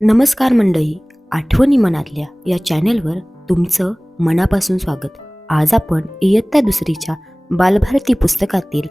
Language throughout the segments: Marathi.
नमस्कार मंडळी आठवणी मनातल्या या चॅनेलवर तुमचं मनापासून स्वागत. आज आपण इयत्ता दुसरीच्या बालभारती पुस्तकातील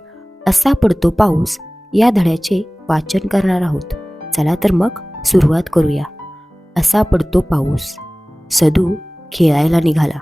असा पडतो पाऊस या धड्याचे वाचन करणार आहोत. चला तर मग सुरुवात करूया. असा पडतो पाऊस. सदू खेळायला निघाला.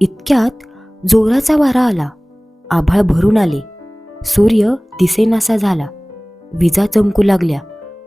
इतक्यात जोराचा वारा आला. आभाळ भरून आले. सूर्य दिसेनासा झाला. विजा चमकू लागल्या.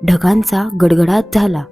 ढगांचा गडगडाट झाला.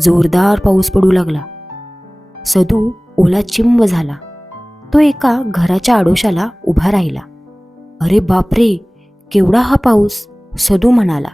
जोरदार पाऊस पडू लागला. सदू ओला चिंब झाला. तो एका घराच्या आडोशाला उभा राहिला. अरे बापरे केवढा हा पाऊस सदू म्हणाला.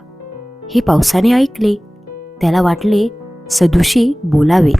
हे पावसाने ऐकले. त्याला वाटले सदूशी बोलावे.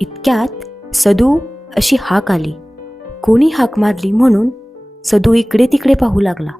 इतक्यात सदू अशी हाक आली. कोणी हाक मारली म्हणून? सदू इकडे तिकडे पाहू लागला.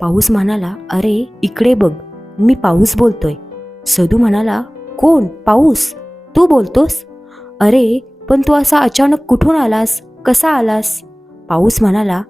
पाऊस म्हणाला अरे इकडे बघ मी पाऊस बोलतोय. सदू म्हणाला कोण? पाऊस. तू बोलतोस? अरे पण तू असा अचानक कुठून आलास? कसा आलास? पाऊस म्हणाला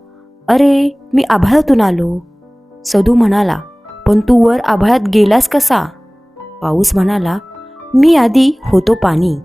अरे मी आभाळातून आलो. सदू म्हणाला पण तू वर आभाळात गेलास कसा? पाऊस म्हणाला मी आधी होतो पाणी.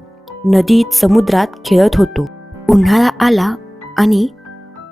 नदीत समुद्रात खेळत होतो. उन्हाळा आला आणि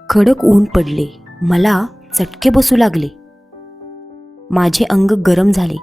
कडक ऊन पडले. मला चटके बसू लागले. माझे अंग गरम झाले.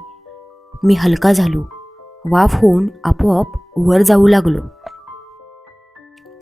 मी हलका झालो. वाफ होऊन आपोआप वर जाऊ लागलो.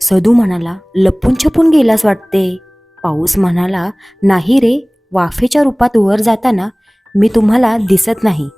सदू म्हणाला लपून छपून गेलास वाटते. पाऊस म्हणाला नाही रे वाफेच्या रूपात वर जाताना मी तुम्हाला दिसत नाही.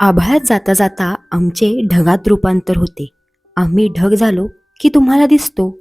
आभाळात जाता जाता आमचे ढगात रूपांतर होते. आम्ही ढग झालो की तुम्हाला दिसतो.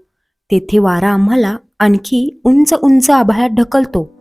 तेथे वारा आम्हाला आणखी उंच उंच आभाळात ढकलतो.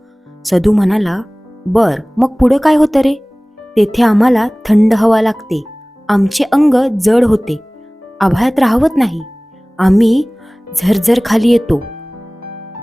सदू म्हणाला बर मग पुढं काय होतं रे? तेथे आम्हाला थंड हवा लागते. आमचे अंग जड होते. आभाळात राहवत नाही. आम्ही झरझर खाली येतो.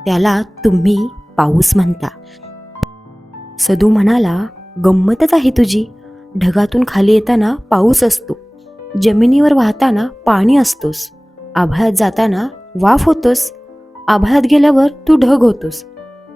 त्याला तुम्ही पाऊस म्हणता. सदू म्हणाला गंमतच आहे तुझी. ढगातून खाली येताना पाऊस असतो. जमिनीवर वाहताना पाणी असतोस. आभाळात जाताना वाफ होतोस. आभाळात गेल्यावर तू ढग होतोस.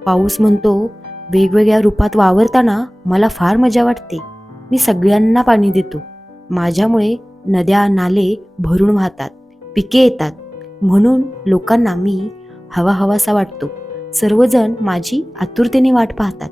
पाऊस म्हणतो वेगवेगळ्या रूपात वावरताना मला फार मजा वाटते. मी सगळ्यांना पाणी देतो. माझ्यामुळे नद्या नाले भरून वाहतात पिके येतात. म्हणून लोकांना मी हवा हवासा वाटतो. सर्वजण माझी आतुरतेने वाट पाहतात.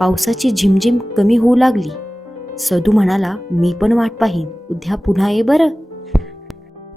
पावसाची झिमझिम कमी होऊ लागली. सदू म्हणाला मी पण वाट पाहीन. उद्या पुन्हा ये बरं.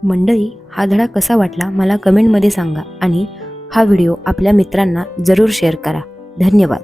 मंडळी हा धडा कसा वाटला मला कमेंटमध्ये सांगा आणि हा व्हिडिओ आपल्या मित्रांना जरूर शेअर करा. धन्यवाद.